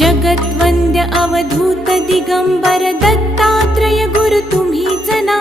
जगद्वन्द्य अवधूत दिगम्बर दत्तात्रय गुरु तुम्ही जना।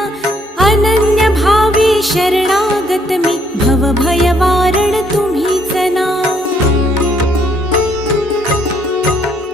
अनन्य भावे शरणागत मी भव भयवारण तुम्ही जना।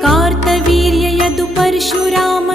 कार्तवीर्य यदु परशुराम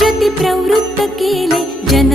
जति प्रवृत्त केले जन